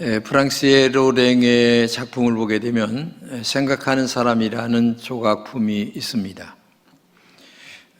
에, 프랑스의 로랭의 작품을 보게 되면 에, 생각하는 사람이라는 조각품이 있습니다.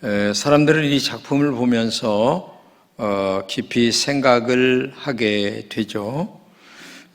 에, 사람들은 이 작품을 보면서 어, 깊이 생각을 하게 되죠.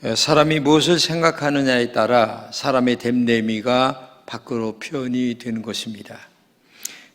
에, 사람이 무엇을 생각하느냐에 따라 사람의 됨됨이가 밖으로 표현이 되는 것입니다.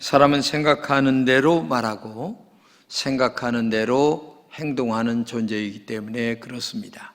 사람은 생각하는 대로 말하고 생각하는 대로 행동하는 존재이기 때문에 그렇습니다.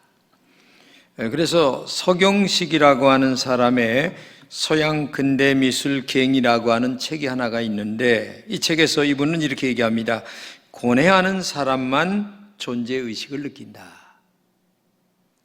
예, 그래서 서경식이라고 하는 사람의 서양 근대 미술 갱이라고 하는 책이 하나가 있는데 이 책에서 이분은 이렇게 얘기합니다. 고뇌하는 사람만 존재 의식을 느낀다.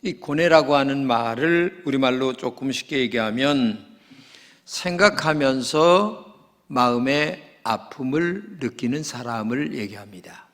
이 고뇌라고 하는 말을 우리말로 조금 쉽게 얘기하면 생각하면서 마음의 아픔을 느끼는 사람을 얘기합니다.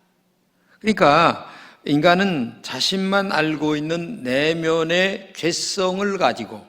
그러니까 인간은 자신만 알고 있는 내면의 죄성을 가지고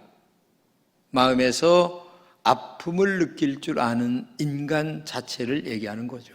마음에서 아픔을 느낄 줄 아는 인간 자체를 얘기하는 거죠.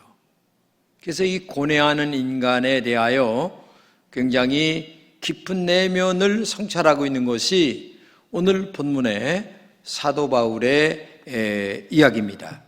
그래서 이 고뇌하는 인간에 대하여 굉장히 깊은 내면을 성찰하고 있는 것이 오늘 본문의 사도 바울의 에, 이야기입니다.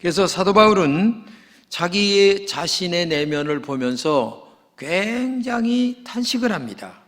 그래서 사도 바울은 자기의 자신의 내면을 보면서 굉장히 탄식을 합니다.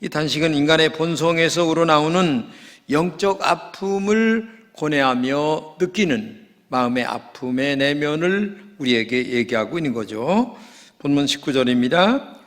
이 탄식은 인간의 본성에서 우러나오는 영적 아픔을 고뇌하며 느끼는 마음의 아픔의 내면을 우리에게 얘기하고 있는 거죠. 본문 19절입니다.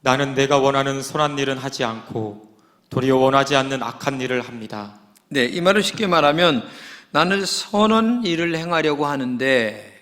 나는 내가 원하는 선한 일은 하지 않고 도리어 원하지 않는 악한 일을 합니다. 네, 이 말을 쉽게 말하면 나는 선한 일을 행하려고 하는데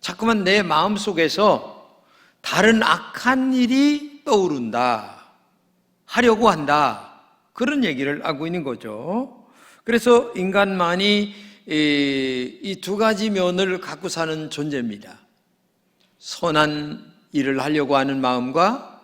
자꾸만 내 마음 속에서 다른 악한 일이 떠오른다. 하려고 한다. 그런 얘기를 하고 있는 거죠. 그래서 인간만이 이 두 가지 면을 갖고 사는 존재입니다. 선한 일을 하려고 하는 마음과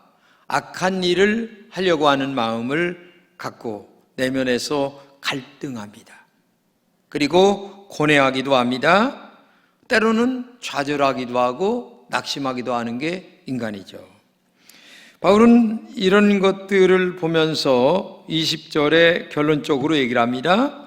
악한 일을 하려고 하는 마음을 갖고 내면에서 갈등합니다. 그리고 고뇌하기도 합니다. 때로는 좌절하기도 하고 낙심하기도 하는 게 인간이죠. 바울은 이런 것들을 보면서 20절에 결론적으로 얘기를 합니다.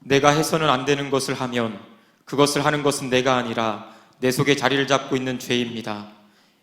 내가 해서는 안 되는 것을 하면 그것을 하는 것은 내가 아니라 내 속에 자리를 잡고 있는 죄입니다.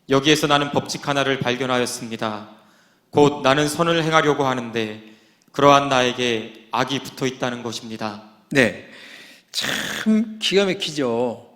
여기에서 나는 법칙 하나를 발견하였습니다. 곧 나는 선을 행하려고 하는데 그러한 나에게 악이 붙어 있다는 것입니다. 네. 참 기가 막히죠.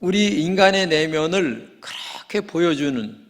우리 인간의 내면을 그렇게 보여주는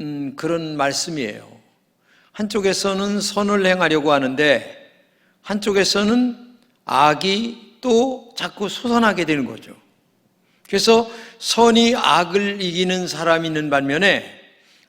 음, 그런 말씀이에요. 한쪽에서는 선을 행하려고 하는데 한쪽에서는 악이 또 자꾸 솟아나게 되는 거죠. 그래서 선이 악을 이기는 사람이 있는 반면에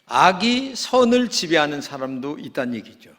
악이 선을 지배하는 사람도 있다는 얘기죠.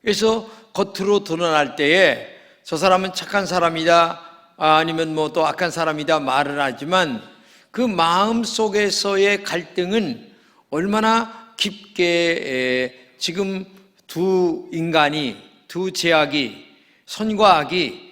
그래서 겉으로 드러날 때에 저 사람은 착한 사람이다, 아니면 뭐 또 악한 사람이다 말을 하지만 그 마음 속에서의 갈등은 얼마나 깊게 지금 두 인간이, 두 제약이, 선과 악이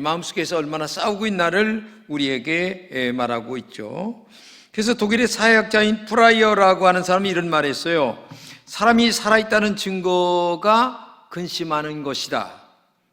마음속에서 얼마나 싸우고 있나를 우리에게 말하고 있죠. 그래서 독일의 사회학자인 프라이어라고 하는 사람이 이런 말을 했어요. 사람이 살아있다는 증거가 근심하는 것이다.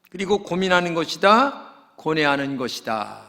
그리고 고민하는 것이다. 고뇌하는 것이다.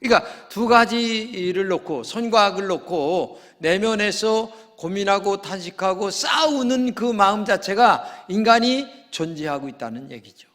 그러니까 두 가지를 놓고 선과 악을 놓고 내면에서 고민하고 탄식하고 싸우는 그 마음 자체가 인간이 존재하고 있다는 얘기죠.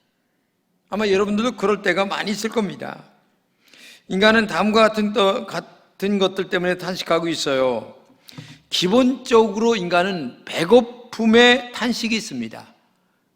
아마 여러분들도 그럴 때가 많이 있을 겁니다. 인간은 다음과 같은, 같은 것들 때문에 탄식하고 있어요. 기본적으로 인간은 배고픔에 탄식이 있습니다.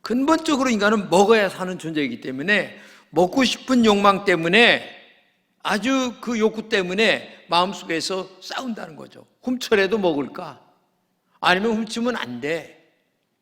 근본적으로 인간은 먹어야 사는 존재이기 때문에 먹고 싶은 욕망 때문에 아주 그 욕구 때문에 마음속에서 싸운다는 거죠. 훔쳐라도 먹을까? 아니면 훔치면 안 돼.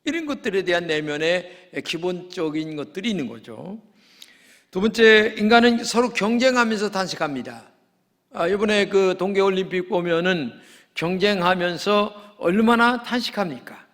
이런 것들에 대한 내면의 기본적인 것들이 있는 거죠. 두 번째, 인간은 서로 경쟁하면서 탄식합니다. 아, 이번에 그 동계올림픽 보면은 경쟁하면서 얼마나 탄식합니까?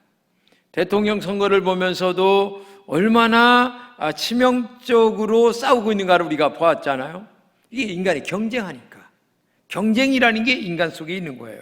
대통령 선거를 보면서도 얼마나 아, 치명적으로 싸우고 있는가를 우리가 보았잖아요. 이게 인간이 경쟁하니까. 경쟁이라는 게 인간 속에 있는 거예요.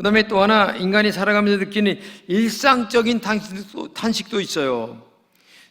그 다음에 또 하나 인간이 살아가면서 느끼는 일상적인 탄식도, 탄식도 있어요.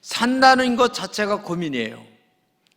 산다는 것 자체가 고민이에요.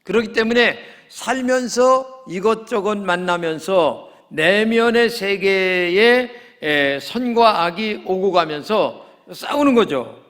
그렇기 때문에 살면서 이것저것 만나면서 내면의 세계에 에, 선과 악이 오고 가면서 싸우는 거죠.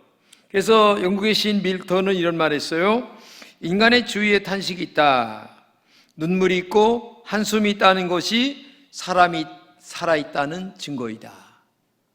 그래서 영국의 시인 밀턴은 이런 말을 했어요. 인간의 주위에 탄식이 있다. 눈물이 있고 한숨이 있다는 것이 사람이 살아있다는 증거이다.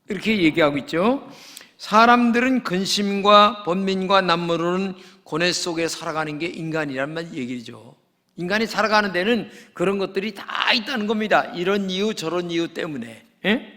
이렇게 얘기하고 있죠. 사람들은 근심과 번민과 남모르는 고뇌 속에 살아가는 게 인간이란 말 얘기죠. 인간이 살아가는 데는 그런 것들이 다 있다는 겁니다. 이런 이유 저런 이유 때문에. 예?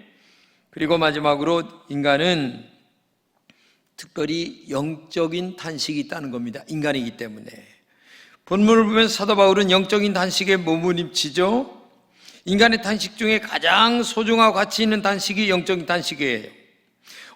그리고 마지막으로 인간은 특별히 영적인 탄식이 있다는 겁니다. 인간이기 때문에. 본문을 보면 사도 바울은 영적인 단식에 몸을 입치죠. 인간의 단식 중에 가장 소중하고 가치 있는 단식이 영적인 단식이에요.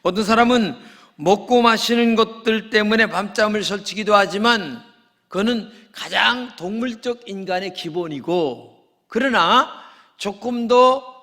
어떤 사람은 먹고 마시는 것들 때문에 밤잠을 설치기도 하지만 그거는 가장 동물적 인간의 기본이고 그러나 조금 더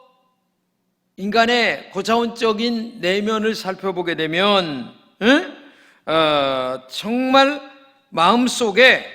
인간의 고차원적인 내면을 살펴보게 되면 응? 어, 정말 마음속에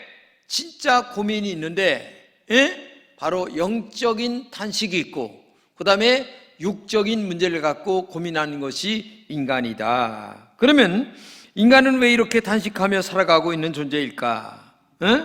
진짜 고민이 있는데 예? 바로 영적인 탄식이 있고 그 다음에 육적인 문제를 갖고 고민하는 것이 인간이다. 그러면 인간은 왜 이렇게 탄식하며 살아가고 있는 존재일까? 예?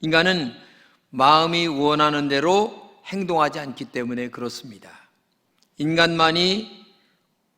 인간은 마음이 원하는 대로 행동하지 않기 때문에 그렇습니다. 인간만이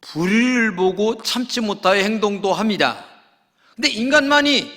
불의를 보고 참지 못하여 행동도 합니다. 근데 인간만이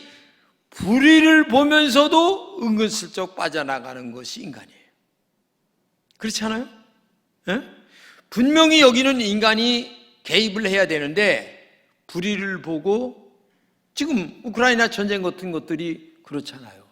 불의를 보면서도 은근슬쩍 빠져나가는 것이 인간이에요. 그렇지 않아요? 예? 분명히 여기는 인간이 개입을 해야 되는데 불의를 보고 지금 우크라이나 전쟁 같은 것들이 그렇잖아요.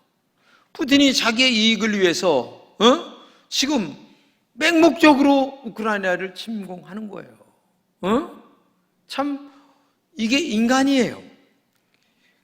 푸틴이 자기의 이익을 위해서 어? 지금 맹목적으로 우크라이나를 침공하는 거예요. 어? 참 이게 인간이에요.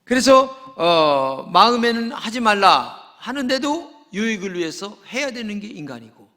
그래서 어, 마음에는 하지 말라 하는데도 유익을 위해서 해야 되는 게 인간이고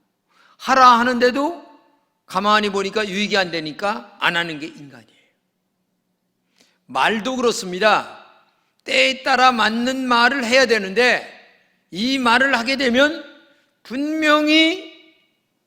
하라 하는데도 가만히 보니까 유익이 안 되니까 안 하는 게 인간이에요. 말도 그렇습니다. 때에 따라 맞는 말을 해야 되는데 이 말을 하게 되면 분명히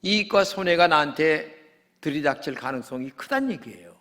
이익과 손해가 나한테 들이닥칠 가능성이 크다는 얘기예요.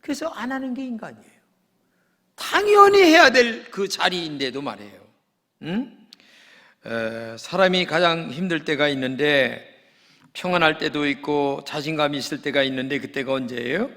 그래서 안 하는 게 인간이에요. 당연히 해야 될 그 자리인데도 말이에요. 응? 에, 사람이 가장 힘들 때가 있는데 평안할 때도 있고 자신감이 있을 때가 있는데 그때가 언제예요?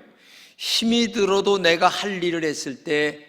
힘이 들어도 내가 할 일을 했을 때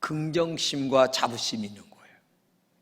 긍정심과 자부심이 있는 거예요.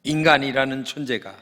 인간이라는 존재가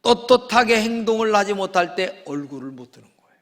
떳떳하게 행동을 하지 못할 때 얼굴을 못 드는 거예요.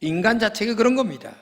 인간 자체가 그런 겁니다.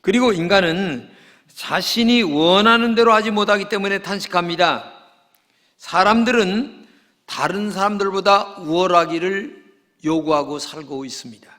그리고 인간은 자신이 원하는 대로 하지 못하기 때문에 탄식합니다. 사람들은 다른 사람들보다 우월하기를 요구하고 살고 있습니다.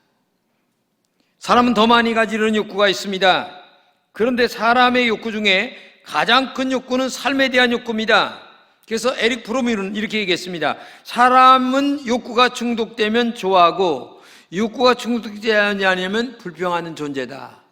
사람은 더 많이 가지려는 욕구가 있습니다. 그런데 사람의 욕구 중에 가장 큰 욕구는 삶에 대한 욕구입니다. 그래서 에릭 프로미는 이렇게 얘기했습니다. 사람은 욕구가 중독되면 좋아하고 욕구가 중독되지 않으면 불평하는 존재다.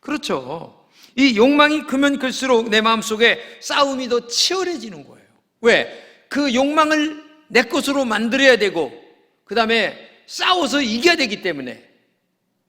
그렇죠. 이 욕망이 크면 클수록 내 마음속에 싸움이 더 치열해지는 거예요. 왜? 그 욕망을 내 것으로 만들어야 되고 그 다음에 싸워서 이겨야 되기 때문에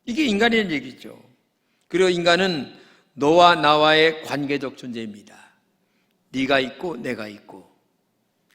이게 인간이라는 얘기죠. 그리고 인간은 너와 나와의 관계적 존재입니다. 네가 있고 내가 있고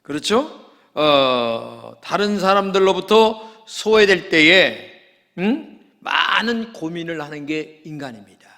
그렇죠? 어, 다른 사람들로부터 소외될 때에 음? 많은 고민을 하는 게 인간입니다.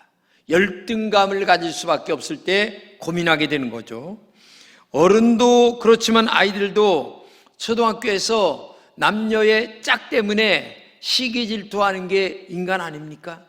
열등감을 가질 수밖에 없을 때 고민하게 되는 거죠. 어른도 그렇지만 아이들도 초등학교에서 남녀의 짝 때문에 시기 질투하는 게 인간 아닙니까?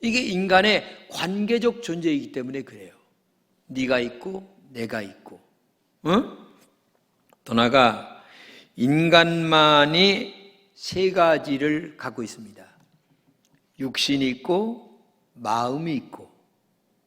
이게 인간의 관계적 존재이기 때문에 그래요. 네가 있고 내가 있고. 어? 더 나아가 인간만이 세 가지를 갖고 있습니다. 육신이 있고 마음이 있고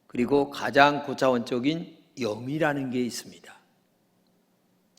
그리고 가장 고차원적인 영이라는 게 있습니다.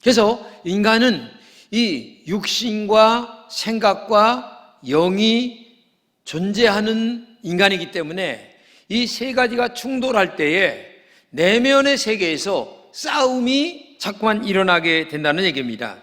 그래서 인간은 이 육신과 생각과 영이 존재하는 인간이기 때문에 이 세 가지가 충돌할 때에 내면의 세계에서 싸움이 자꾸만 일어나게 된다는 얘기입니다.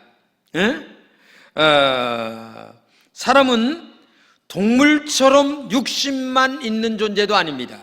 예? 어, 사람은 동물처럼 육신만 있는 존재도 아닙니다.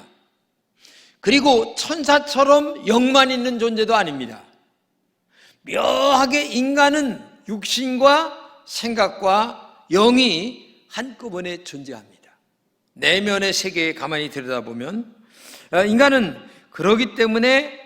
그리고 천사처럼 영만 있는 존재도 아닙니다. 묘하게 인간은 육신과 생각과 영이 한꺼번에 존재합니다. 내면의 세계에 가만히 들여다보면 어, 인간은 그러기 때문에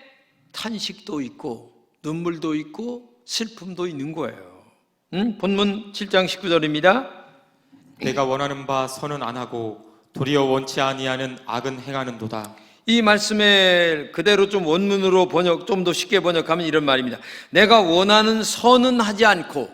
탄식도 있고 눈물도 있고 슬픔도 있는 거예요. 음? 본문 7장 19절입니다. 내가 원하는 바 선은 안 하고 도리어 원치 아니하는 악은 행하는도다. 이 말씀을 그대로 좀 원문으로 번역, 좀 더 쉽게 번역하면 이런 말입니다. 내가 원하는 선은 하지 않고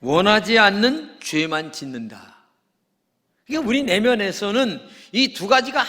원하지 않는 죄만 짓는다. 그러니까 우리 내면에서는 이 두 가지가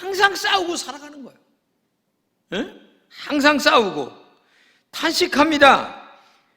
항상 싸우고 살아가는 거예요. 예? 항상 싸우고 탄식합니다.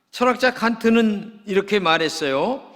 철학자 칸트는 이렇게 말했어요.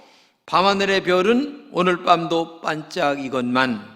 밤하늘의 별은 오늘 밤도 반짝이건만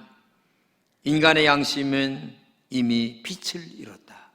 인간의 양심은 이미 빛을 잃었다.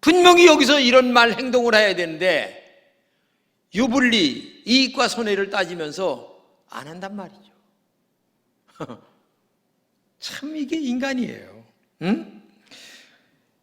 분명히 여기서 이런 말 행동을 해야 되는데 유불리 이익과 손해를 따지면서 안 한단 말이죠. 참 이게 인간이에요. 응?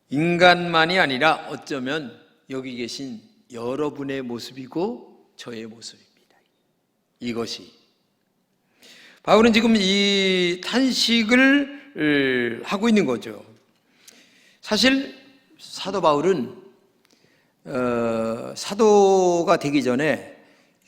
인간만이 아니라 어쩌면 여기 계신 여러분의 모습이고 저의 모습입니다. 이것이 바울은 지금 이 탄식을 하고 있는 거죠. 사실 사도 바울은 어, 사도가 되기 전에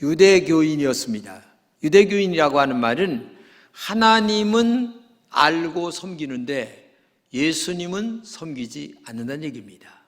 유대교인이었습니다. 유대교인이라고 하는 말은 하나님은 알고 섬기는데 예수님은 섬기지 않는다는 얘기입니다.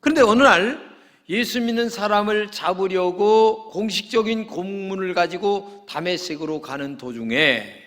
그런데 어느 날 예수 믿는 사람을 잡으려고 공식적인 공문을 가지고 다메섹으로 가는 도중에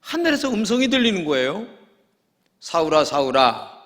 하늘에서 음성이 들리는 거예요. 사울아 사울아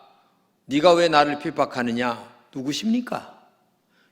네가 왜 나를 핍박하느냐? 누구십니까?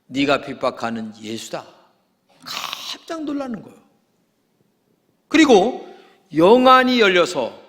네가 핍박하는 예수다. 깜짝 놀라는 거예요. 그리고 영안이 열려서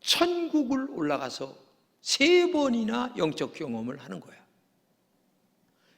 천국을 올라가서 세 번이나 영적 경험을 하는 거야.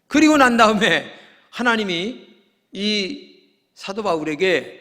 그리고 난 다음에 하나님이 이 사도 바울에게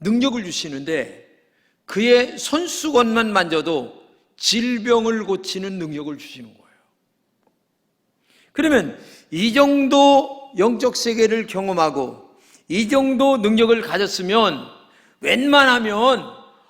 능력을 주시는데 그의 손수건만 만져도 질병을 고치는 능력을 주시는 거예요. 그러면 이 정도 영적 세계를 경험하고 이 정도 능력을 가졌으면 웬만하면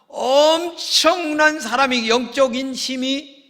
엄청난 사람이 영적인 힘이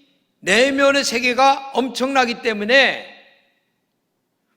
내면의 세계가 엄청나기 때문에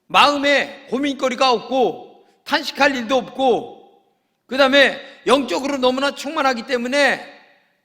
마음에 고민거리가 없고 탄식할 일도 없고 그 다음에 영적으로 너무나 충만하기 때문에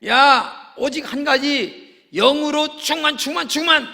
야 오직 한 가지 영으로 충만 충만 충만.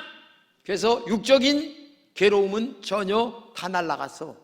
그래서 육적인 괴로움은 전혀 다 날라갔어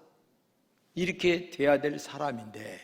이렇게 돼야 될 사람인데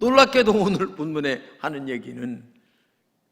놀랍게도 오늘 본문에 하는 얘기는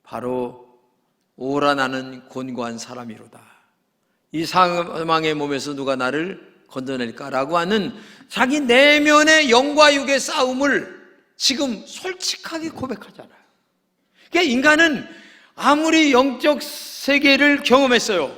바로 오라 나는 곤고한 사람이로다. 이 사망의 몸에서 누가 나를 건져낼까라고 하는 자기 내면의 영과 육의 싸움을 지금 솔직하게 고백하잖아요. 그러니까 인간은 아무리 영적 세계를 경험했어요.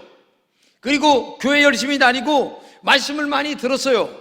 그리고 교회 열심히 다니고 말씀을 많이 들었어요.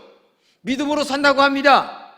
믿음으로 산다고 합니다.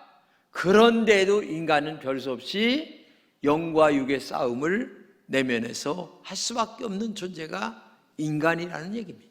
그런데도 인간은 별 수 없이 영과 육의 싸움을 내면에서 할 수밖에 없는 존재가 인간이라는 얘기입니다.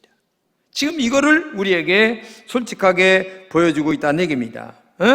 지금 이거를 우리에게 솔직하게 보여주고 있다는 얘기입니다. 어?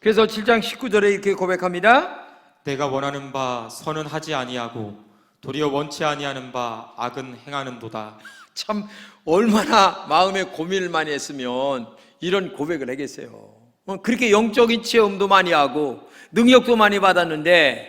그래서 7장 19절에 이렇게 고백합니다. 내가 원하는 바 선은 하지 아니하고 도리어 원치 아니하는 바 악은 행하는도다. 참 얼마나 마음에 고민을 많이 했으면 이런 고백을 하겠어요. 어, 그렇게 영적인 체험도 많이 하고 능력도 많이 받았는데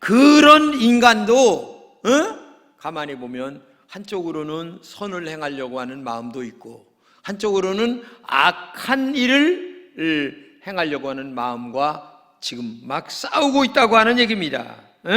그런 인간도 어? 가만히 보면 한쪽으로는 선을 행하려고 하는 마음도 있고 한쪽으로는 악한 일을 행하려고 하는 마음과 지금 막 싸우고 있다고 하는 얘기입니다. 어?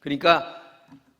그러니까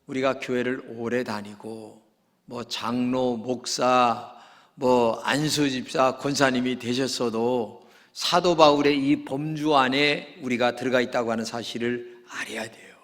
우리가 교회를 오래 다니고 뭐 장로, 목사, 뭐 안수 집사, 권사님이 되셨어도 사도 바울의 이 범주 안에 우리가 들어가 있다고 하는 사실을 알아야 돼요.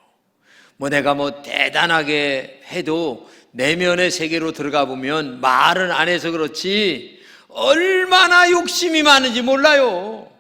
뭐 내가 뭐 대단하게 해도 내면의 세계로 들어가 보면 말은 안 해서 그렇지 얼마나 욕심이 많은지 몰라요.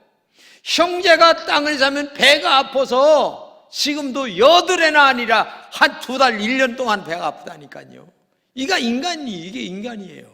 형제가 땅을 사면 배가 아파서 지금도 여드레나 아니라 한 두 달, 일 년 동안 배가 아프다니까요. 이가 인간이, 이게 인간이에요.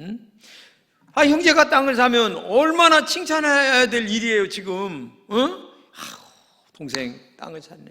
응? 아, 형제가 땅을 사면 얼마나 칭찬해야 될 일이에요, 지금. 응? 아우, 동생, 땅을 샀네.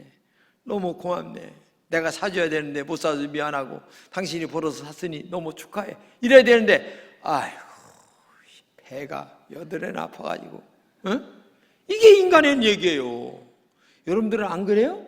너무 고맙네. 내가 사줘야 되는데 못 사줘서 미안하고 당신이 벌어서 샀으니 너무 축하해. 이래야 되는데, 아휴, 배가 여드레나 아파가지고. 응? 이게 인간의 얘기예요. 여러분들은 안 그래요?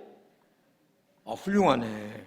아, 훌륭하네.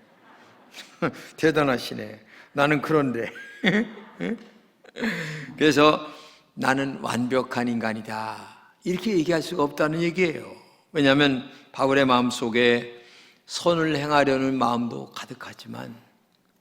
대단하시네. 나는 그런데. 그래서 나는 완벽한 인간이다. 이렇게 얘기할 수가 없다는 얘기예요. 왜냐하면 바울의 마음 속에 선을 행하려는 마음도 가득하지만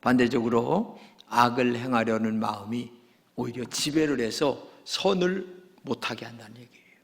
반대적으로 악을 행하려는 마음이 오히려 지배를 해서 선을 못하게 한다는 얘기예요.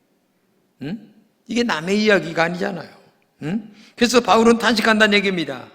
응? 이게 남의 이야기가 아니잖아요. 응? 그래서 바울은 탄식한다는 얘기입니다.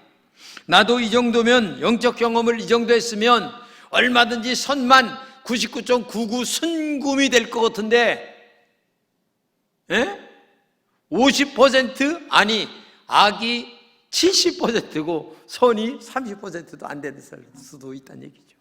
나도 이 정도면 영적 경험을 이 정도 했으면 얼마든지 선만 99.99 순금이 될 것 같은데, 예? 50% 아니 악이 70%고 선이 30%도 안 되는 수도 있다는 얘기죠.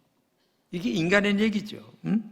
이게 인간의 얘기죠. 응?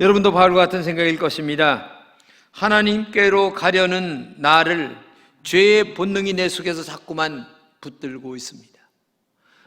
여러분도 바울과 같은 생각일 것입니다. 하나님께로 가려는 나를 죄의 본능이 내 속에서 자꾸만 붙들고 있습니다.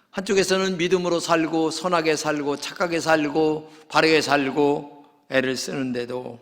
한쪽에서는 믿음으로 살고 선하게 살고 착하게 살고 바르게 살고 애를 쓰는데도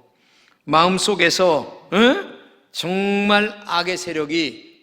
마음속에서 응? 정말 악의 세력이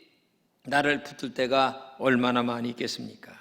나를 붙들 때가 얼마나 많이 있겠습니까?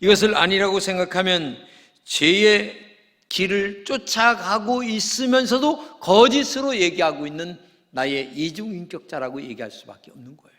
이것을 아니라고 생각하면 죄의 길을 쫓아가고 있으면서도 거짓으로 얘기하고 있는 나의 이중인격자라고 얘기할 수밖에 없는 거예요.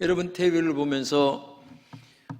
여러분 TV를 보면서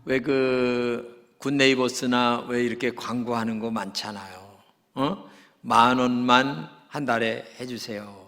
왜 그 굿네이버스나 왜 이렇게 광고하는 거 많잖아요. 어? 만 원만 한 달에 해주세요.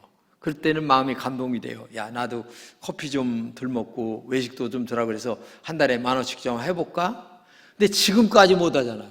그럴 때는 마음이 감동이 돼요. 야 나도 커피 좀 덜 먹고 외식도 좀 덜하고 그래서 한 달에 만 원씩 좀 해볼까? 근데 지금까지 못 하잖아요.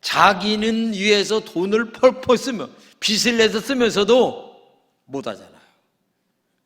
자기는 위해서 돈을 펄펄 쓰며 빚을 내서 쓰면서도 못 하잖아요.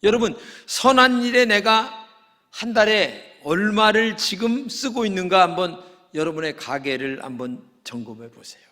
여러분 선한 일에 내가 한 달에 얼마를 지금 쓰고 있는가 한번 여러분의 가계를 한번 점검해 보세요.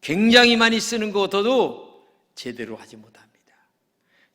굉장히 많이 쓰는 것 같아도 제대로 하지 못합니다.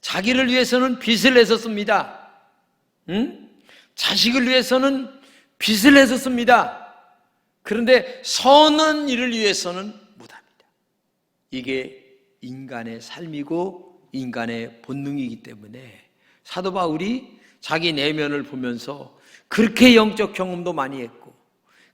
자기를 위해서는 빚을 내서 씁니다. 응? 자식을 위해서는 빚을 내서 씁니다. 그런데 선한 일을 위해서는 못합니다. 이게 인간의 삶이고 인간의 본능이기 때문에 사도 바울이 자기 내면을 보면서 그렇게 영적 경험도 많이 했고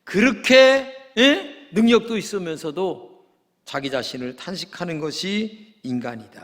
그렇게 예? 능력도 있으면서도 자기 자신을 탄식하는 것이 인간이다.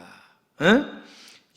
예?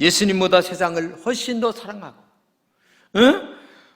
예수님보다 세상을 훨씬 더 사랑하고 예?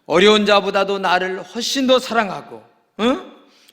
어려운 자보다도 나를 훨씬 더 사랑하고 예?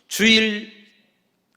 주일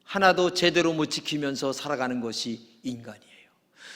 하나도 제대로 못 지키면서 살아가는 것이 인간이에요.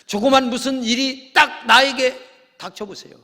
조그만 무슨 일이 딱 나에게 닥쳐보세요.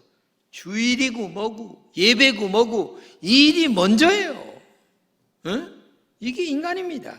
주일이고 뭐고 예배고 뭐고 일이 먼저예요. 응? 이게 인간입니다.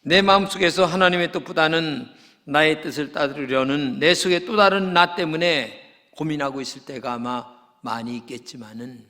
내 마음속에서 하나님의 뜻보다는 나의 뜻을 따르려는 내 속에 또 다른 나 때문에 고민하고 있을 때가 아마 많이 있겠지만은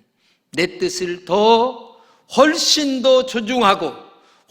내 뜻을 더 훨씬 더 존중하고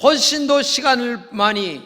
훨씬 더 시간을 많이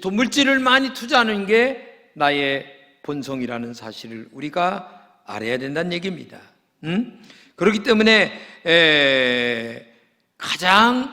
또 물질을 많이 투자하는 게 나의 본성이라는 사실을 우리가 알아야 된다는 얘기입니다. 음? 그렇기 때문에 에, 가장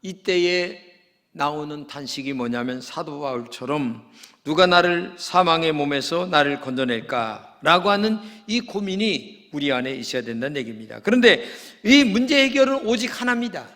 이때에 나오는 탄식이 뭐냐면 사도 바울처럼 누가 나를 사망의 몸에서 나를 건져낼까라고 하는 이 고민이 우리 안에 있어야 된다는 얘기입니다. 그런데 이 문제 해결은 오직 하나입니다.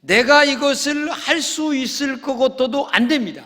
내가 이것을 할 수 있을 것 같아도 안 됩니다.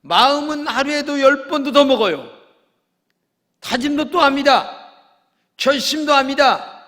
마음은 하루에도 열 번도 더 먹어요. 다짐도 또 합니다. 결심도 합니다.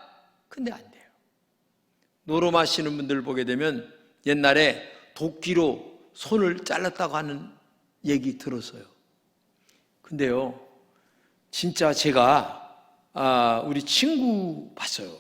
근데 안 돼요. 노로 마시는 분들 보게 되면 옛날에 도끼로 손을 잘랐다고 하는 얘기 들었어요. 근데요, 진짜 제가 아, 우리 친구 봤어요.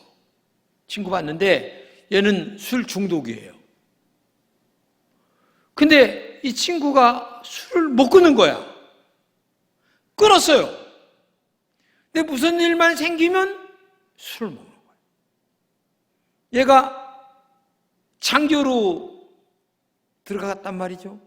친구 봤는데 얘는 술 중독이에요. 근데 이 친구가 술을 못 끊는 거야. 끊었어요. 근데 무슨 일만 생기면 술을 먹는 거야. 얘가 장교로 들어갔단 말이죠.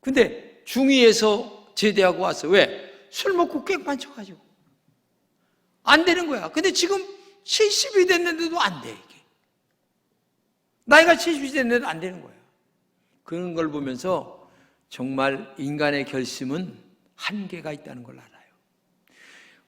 근데 중위에서 제대하고 왔어요. 왜? 술 먹고 깽판 쳐가지고. 안 되는 거야. 근데 지금 70이 됐는데도 안 돼, 이게. 나이가 70이 됐는데도 안 되는 거야. 그런 걸 보면서 정말 인간의 결심은 한계가 있다는 걸 알아요.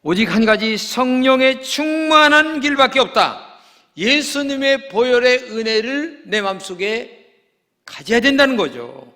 오직 한 가지 성령의 충만한 길밖에 없다. 예수님의 보혈의 은혜를 내 마음속에 가져야 된다는 거죠.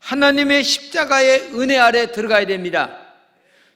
하나님의 십자가의 은혜 아래 들어가야 됩니다.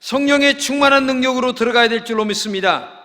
성령의 충만한 능력으로 들어가야 될 줄로 믿습니다.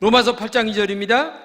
로마서 8장 2절입니다.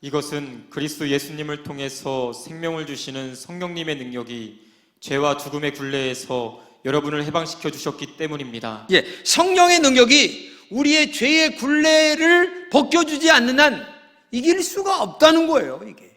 이것은 그리스도 예수님을 통해서 생명을 주시는 성령님의 능력이 죄와 죽음의 굴레에서 여러분을 해방시켜 주셨기 때문입니다. 예, 성령의 능력이 우리의 죄의 굴레를 벗겨주지 않는 한 이길 수가 없다는 거예요, 이게.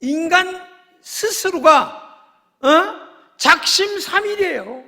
인간 스스로가, 어? 작심삼일이에요.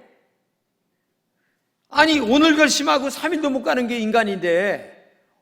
아니, 오늘 결심하고 3일도 못 가는 게 인간인데,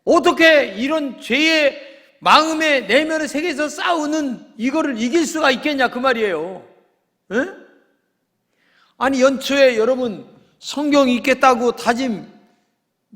어떻게 이런 죄의 마음의 내면의 세계에서 싸우는 이거를 이길 수가 있겠냐, 그 말이에요. 예? 아니, 연초에 여러분, 성경 읽겠다고 다짐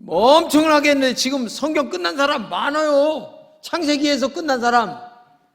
엄청나게 했는데 지금 성경 끝난 사람 많아요. 창세기에서 끝난 사람.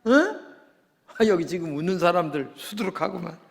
응? 아, 여기 지금 웃는 사람들 수두룩하구만.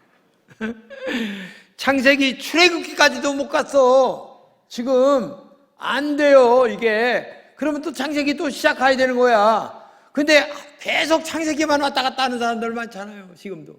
창세기 출애굽기까지도 못 갔어. 지금 안 돼요, 이게. 그러면 또 창세기 또 시작해야 되는 거야. 근데 계속 창세기만 왔다 갔다 하는 사람들 많잖아요, 지금도.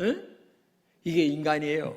응? 이게 인간이에요.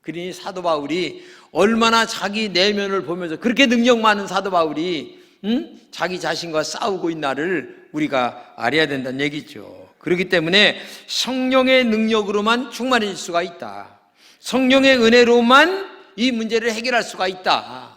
그러니 사도 바울이 얼마나 자기 내면을 보면서 그렇게 능력 많은 사도 바울이 응? 자기 자신과 싸우고 있나를 우리가 알아야 된다는 얘기죠. 그렇기 때문에 성령의 능력으로만 충만해질 수가 있다. 성령의 은혜로만 이 문제를 해결할 수가 있다.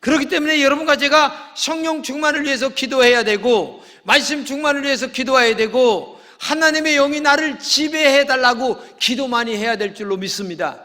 그렇기 때문에 여러분과 제가 성령 충만을 위해서 기도해야 되고 말씀 충만을 위해서 기도해야 되고 하나님의 영이 나를 지배해 달라고 기도 많이 해야 될 줄로 믿습니다.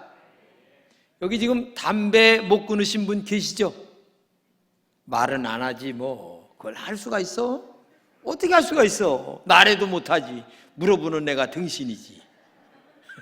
여기 지금 담배 못 끊으신 분 계시죠? 말은 안 하지 뭐 그걸 할 수가 있어? 어떻게 할 수가 있어? 나래도 못하지 물어보는 내가 등신이지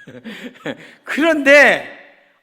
그런데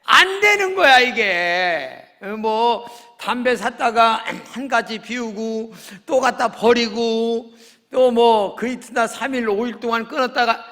안 되는 거야 이게 뭐 담배 샀다가 한 가지 비우고 또 갖다 버리고 또 뭐 그 이튿날 3일 5일 동안 끊었다가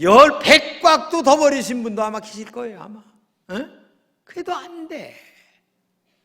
열 백 곽도 더 버리신 분도 아마 계실 거예요 아마 어? 그래도 안 돼.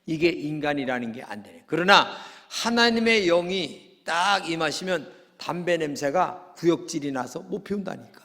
이게 인간이라는 게 안 되네. 그러나 하나님의 영이 딱 임하시면 담배 냄새가 구역질이 나서 못 피운다니까.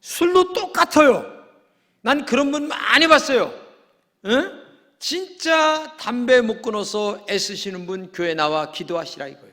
술도 똑같아요. 난 그런 분 많이 봤어요. 응? 진짜 담배 못 끊어서 애쓰시는 분 교회 나와 기도하시라 이거예요.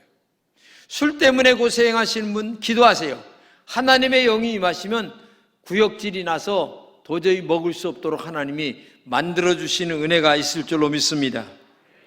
술 때문에 고생하시는 분 기도하세요. 하나님의 영이 임하시면 구역질이 나서 도저히 먹을 수 없도록 하나님이 만들어 주시는 은혜가 있을 줄로 믿습니다.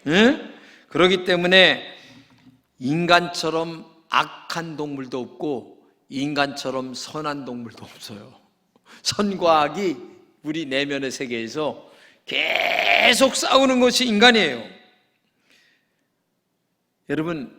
응? 그렇기 때문에 인간처럼 악한 동물도 없고 인간처럼 선한 동물도 없어요. 선과 악이 우리 내면의 세계에서 계속 싸우는 것이 인간이에요. 여러분,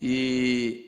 이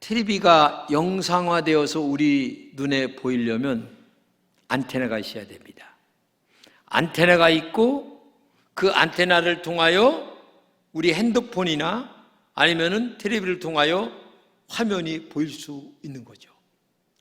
텔레비가 영상화되어서 우리 눈에 보이려면 안테나가 있어야 됩니다. 안테나가 있고 그 안테나를 통하여 우리 핸드폰이나 아니면은 텔레비를 통하여 화면이 보일 수 있는 거죠.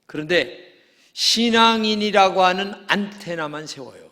그런데 신앙인이라고 하는 안테나만 세워요.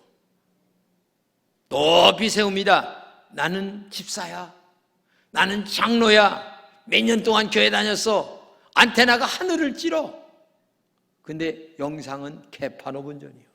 높이 세웁니다. 나는 집사야. 나는 장로야. 몇 년 동안 교회 다녔어. 안테나가 하늘을 찌러. 근데 영상은 개판 5분 전이요.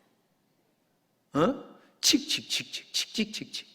어? 칙칙칙칙 칙칙칙칙.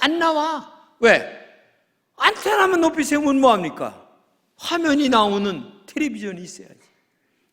안 나와. 왜? 안테나만 높이 세우면 뭐합니까? 화면이 나오는 텔레비전이 있어야지.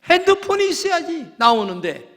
핸드폰이 있어야지 나오는데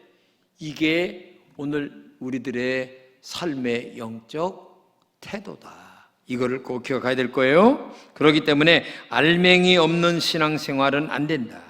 이게 오늘 우리들의 삶의 영적 태도다. 이거를 꼭 기억해야 될 거예요. 그렇기 때문에 알맹이 없는 신앙생활은 안 된다.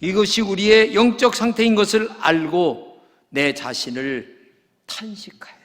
이것이 우리의 영적 상태인 것을 알고 내 자신을 돼.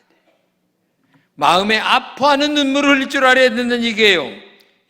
마음에 아파하는 눈물을 흘릴 줄 알아야 된다는 얘기예요.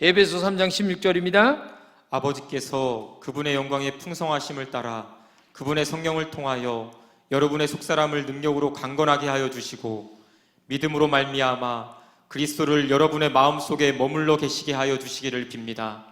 에베소 3장 16절입니다. 아버지께서 그분의 영광의 풍성하심을 따라 그분의 성령을 통하여 여러분의 속사람을 능력으로 강건하게 하여 주시고 믿음으로 말미암아 그리스도를 여러분의 마음속에 머물러 계시게 하여 주시기를 빕니다.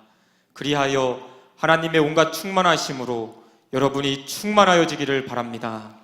그리하여 하나님의 온갖 충만하심으로 여러분이 충만하여지기를 바랍니다.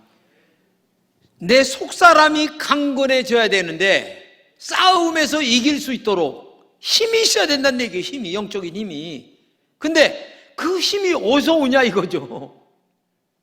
내 속사람이 강건해져야 되는데 싸움에서 이길 수 있도록 힘이 있어야 된다는 얘기예요. 힘이 영적인 힘이. 근데 그 힘이 어디서 오냐 이거죠.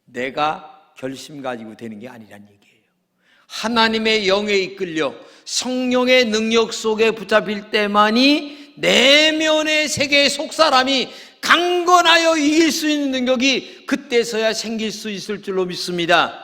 내가 결심 가지고 되는 게 아니란 얘기예요. 하나님의 영에 이끌려 성령의 능력 속에 붙잡힐 때만이 내면의 세계의 속사람이 강건하여 이길 수 있는 능력이 그때서야 생길 수 있을 줄로 믿습니다.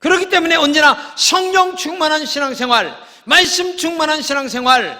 그렇기 때문에 언제나 성령 충만한 신앙생활, 말씀 충만한 신앙생활.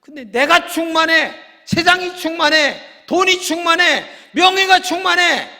근데 내가 충만해, 세상이 충만해, 돈이 충만해, 명예가 충만해.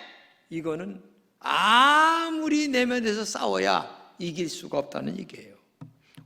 이거는 아무리 내면에서 싸워야 이길 수가 없다는 얘기예요.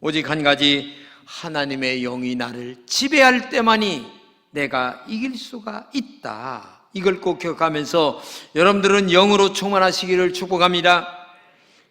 오직 한 가지 하나님의 영이 나를 지배할 때만이 내가 이길 수가 있다. 이걸 꼭 기억하면서 여러분들은 영으로 충만하시기를 축복합니다.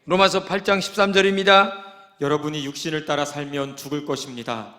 로마서 8장 13절입니다. 여러분이 육신을 따라 살면 죽을 것입니다.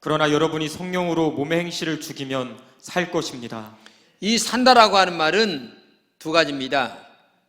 그러나 여러분이 성령으로 몸의 행실을 죽이면 살 것입니다. 이 산다라고 하는 말은 두 가지입니다.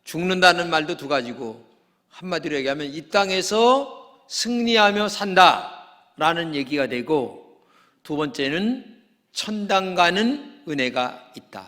죽는다는 말도 두 가지고 한마디로 얘기하면 이 땅에서 승리하며 산다라는 얘기가 되고 두 번째는 천당 가는 은혜가 있다.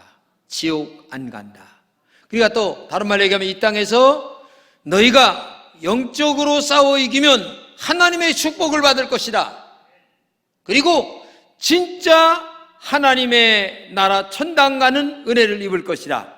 지옥 안 간다. 그러니까 또 다른 말로 얘기하면 이 땅에서 너희가 영적으로 싸워 이기면 하나님의 축복을 받을 것이다. 그리고 진짜 하나님의 나라 천당 가는 은혜를 입을 것이다.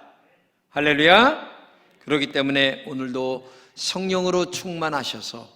할렐루야. 그렇기 때문에 오늘도 성령으로 충만하셔서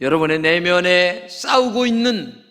여러분의 내면에 싸우고 있는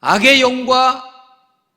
악의 영과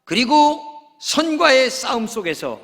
그리고 선과의 싸움 속에서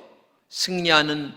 승리하는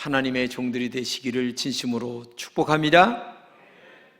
하나님의 종들이 되시기를 진심으로 축복합니다.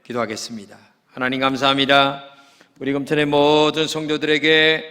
기도하겠습니다. 하나님 감사합니다. 우리 금천의 모든 성도들에게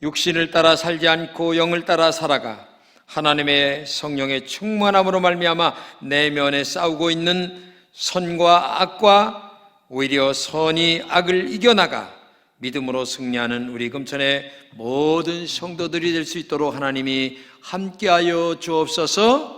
육신을 따라 살지 않고 영을 따라 살아가 하나님의 성령의 충만함으로 말미암아 내면에 싸우고 있는 선과 악과 오히려 선이 악을 이겨나가 믿음으로 승리하는 우리 금천의 모든 성도들이 될 수 있도록 하나님이 함께하여 주옵소서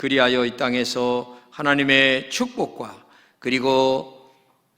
그리하여 이 땅에서 하나님의 축복과 그리고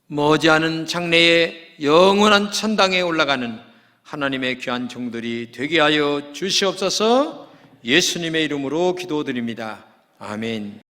머지않은 장래의 영원한 천당에 올라가는 하나님의 귀한 종들이 되게 하여 주시옵소서 예수님의 이름으로 기도드립니다. 아멘.